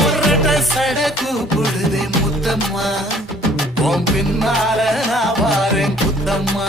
ஒரு சட கூப்பிடுதே முத்தம்மா. உன் பின்னால நான் வாரேன் புத்தம்மா.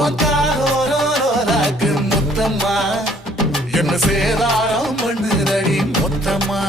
உன் காலோரோராக்கு முத்தம்மா. என்ன சேதாரம் பண்ணுதடி முத்தம்மா.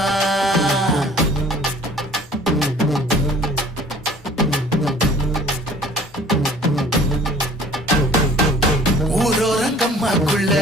ஊரோரங்கம்மாக்குள்ள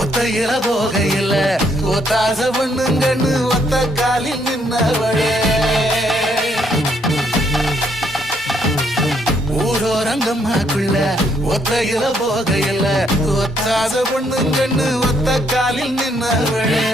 ஒத்தையில போகையில ஒத்தாச பண்ணு. காலில் நின்றவளே. ஊரோரங்கம்மாக்குள்ள ஒத்தையில போகையில ஒத்தாச கண்ணு ஒத்த காலில் நின்னவளே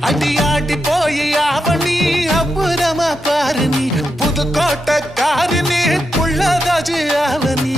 அடியாட்டி போய் அவனி அப்புறமா பாரு நீ. புதுக்கோட்டை காரு நீ புள்ளதாஜு அவனி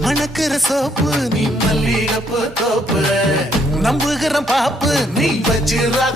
மணக்கிற சோப்பு நீ மல்லிகப்பு தோப்பு நம்புகிற பாப்பு நீ வச்சிராத